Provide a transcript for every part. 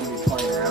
gonna be playing out.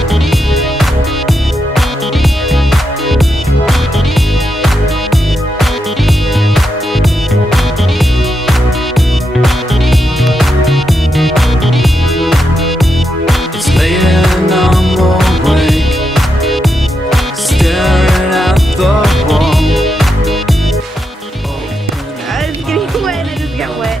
getting wet and I just got wet.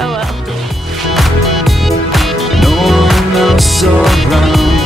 Oh well. No one else around.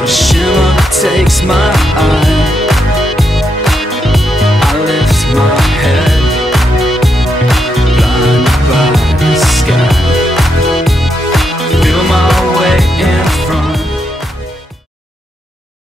The shimmer takes my